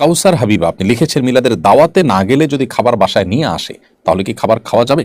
কাউসার হাবিবা, আপনি লিখেছেন মিলাদের দাওয়াতে না গেলে যদি খাবার বাসায় নিয়ে আসে, তাহলে কি খাবার খাওয়া যাবে?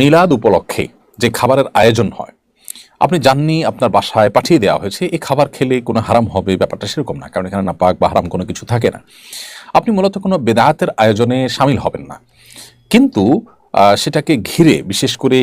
মিলাদ উপলক্ষে যে খাবারের আয়োজন হয়, আপনি জাননি আপনার বাসায় পাঠিয়ে দেওয়া হয়েছে এই খাবার খেলে কোনো হারাম হবে, ব্যাপারটা সেরকম না, কারণ এখানে না পাক বা হারাম কোনো কিছু থাকে না। আপনি মূলত কোনো বেদায়াতের আয়োজনে সামিল হবেন না। কিন্তু সেটাকে ঘিরে বিশেষ করে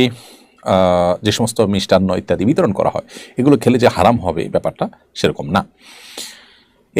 যে সমস্ত মিষ্টান্ন ইত্যাদি বিতরণ করা হয়, এগুলো খেলে যে হারাম হবে, ব্যাপারটা সেরকম না।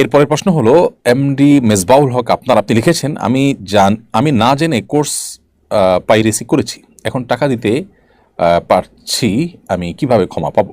এরপরের প্রশ্ন হলো এমডি মেজবাউল হক, আপনার আপনি লিখেছেন, আমি জান, আমি না জেনে কোর্স পাইরেসি করেছি। এখন টাকা দিতে পারছি, আমি কীভাবে ক্ষমা পাবো?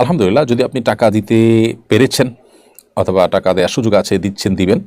আলহামদুলিল্লাহ, যদি আপনি টাকা দিতে পেরেছেন, অথবা টাকা দেওয়ার সুযোগ আছে, দিচ্ছেন, দিবেন,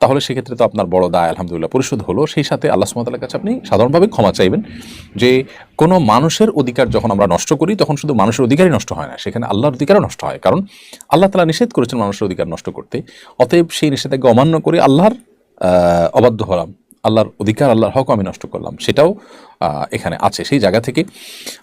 তাহলে সেক্ষেত্রে তো আপনার বড় দায়, আলহামদুলিল্লাহ, পরিশোধ হলো। সেই সাথে আল্লাহ সুমতালের কাছে আপনি সাধারণভাবে ক্ষমা চাইবেন। যে কোনো মানুষের অধিকার যখন আমরা নষ্ট করি, তখন শুধু মানুষের অধিকারই নষ্ট হয় না, সেখানে আল্লাহর অধিকারও নষ্ট হয়। কারণ আল্লাহ তালা নিষেধ করেছেন মানুষের অধিকার নষ্ট করতে। অতএব সেই নিষেধাজ্ঞা অমান্য করে আল্লাহর অবাধ্য হলাম। আল্লাহর অধিকার, আল্লাহর হক আমি নষ্ট করলাম। সেটাও এখানে আছে। সেই জায়গা থেকে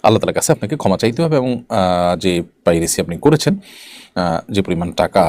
আল্লাহ তালার কাছে আপনাকে ক্ষমা চাইতে হবে এবং যে পাইরেসি আপনি করেছেন যে পরিমাণ টাকা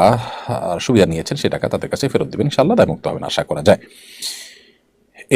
সুবিধা নিয়েছেন, সে টাকা তাদের কাছে ফেরত দেবেন। ইনশাআল্লাহ দায়মুক্ত হবেন, আশা করা যায়।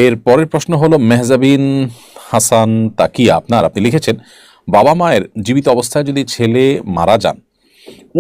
এর পরের প্রশ্ন হলো, মেহজাবিন হাসান, তাকিয়া, আপনার, আপনি লিখেছেন, বাবা মায়ের জীবিত অবস্থায় যদি ছেলে মারা যান,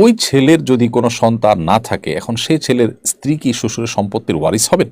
ওই ছেলের যদি কোনো সন্তান না থাকে, এখন সেই ছেলের স্ত্রী কি শ্বশুরের সম্পত্তির ওয়ারিস হবেন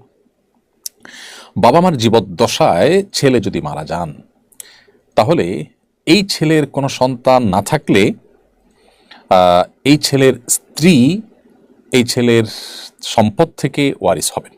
বাবা মার জীবদ্দশায় ছেলে যদি মারা যান, তাহলে এই ছেলের কোনো সন্তান না থাকলে এই ছেলের স্ত্রী এই ছেলের সম্পদ থেকে ওয়ারিস হবেন।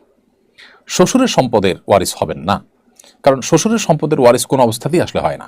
শ্বশুরের সম্পদের ওয়ারিস হবেন না। কারণ শ্বশুরের সম্পদের ওয়ারিস কোনো অবস্থাতেই আসলে হয় না।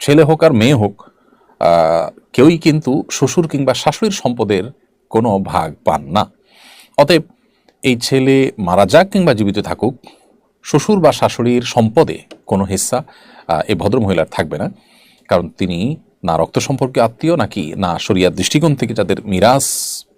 ছেলে হোক আর মেয়ে হোক কেউই কিন্তু শ্বশুর কিংবা শাশুড়ির সম্পদের কোনো ভাগ পান না। অতএব এই ছেলে মারা যাক কিংবা জীবিত থাকুক, শ্বশুর বা শাশুড়ির সম্পদে কোনো হিস্সা এই ভদ্রমহিলার থাকবে না। কারণ তিনি না রক্ত সম্পর্কে আত্মীয়, নাকি না শরিয়ার দৃষ্টিকোণ থেকে যাদের মিরাজ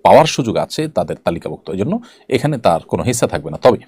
পাওয়ার সুযোগ আছে, তাদের তালিকাভুক্ত। এই জন্য এখানে তার কোনো হিস্সা থাকবে না। তবে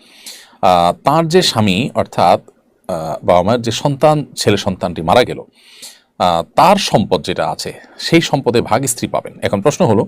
তার যে স্বামী, অর্থাৎ বাবা মায়ের যে সন্তান, ছেলে সন্তানটি মারা গেল তার সম্পদ যেটা আছে, সেই সম্পদে ভাগ স্ত্রী পাবেন। এখন প্রশ্ন হলো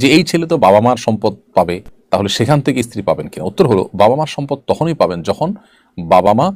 যে এই ছেলে তো বাবা মার সম্পদ পাবে, তাহলে সেখান থেকে স্ত্রী পাবেন কিনা? উত্তর হলো বাবা মার সম্পদ তখনই পাবেন যখন বাবা মা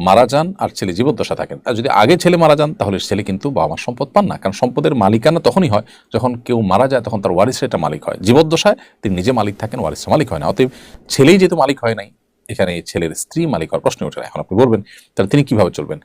মারা যান আর ছেলে জীবদ্দশা থাকেন। আর যদি আগে ছেলে মারা যান, তাহলে ছেলে কিন্তু বাবা মার সম্পদ পান না। কারণ সম্পদের মালিকানা তখনই হয় যখন কেউ মারা যায়, তখন তার ওয়ারিসের এটা মালিক হয়। জীবদ্দশায় তিনি নিজে মালিক থাকেন, ওয়ারিসের মালিক হয় না। অতএব ছেলেই যেহেতু মালিক হয় নাই এখানে ছেলের স্ত্রী মালিক হওয়ার প্রশ্ন ওঠে এখন আপনি বলবেন, তাহলে তিনি কীভাবে চলবেন?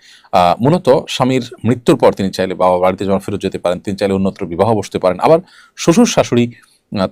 মূলত স্বামীর মৃত্যুর পর তিনি চাইলে বাবা বাড়িতে যখন ফেরত যেতে পারেন, তিনি চাইলে অন্যত্র বিবাহ বসতে পারেন। আবার শ্বশুর শাশুড়ি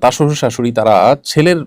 তার শ্বশুর শাশুড়ি তারা ছেলের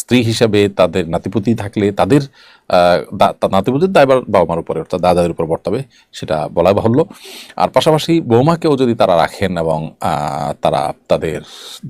স্ত্রী হিসাবে তাদের নাতিপুতি থাকলে তাদের নাতিপুতির দায়বার বাবা মার উপরে, অর্থাৎ দাদাদের উপর বর্তাবে, সেটা বলা বাহুল্য। আর পাশাপাশি বৌমাকেও যদি তারা রাখেন এবং তারা তাদের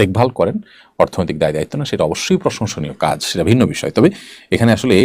দেখভাল করেন, অর্থনৈতিক দায় দায়িত্ব না সেটা অবশ্যই প্রশংসনীয় কাজ, সেটা ভিন্ন বিষয়। তবে এখানে আসলে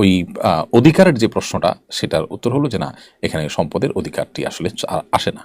ওই অধিকারের যে প্রশ্নটা, সেটার উত্তর হলো যে না, এখানে সম্পদের অধিকারটি আসলে আসে না।